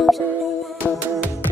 times in the world.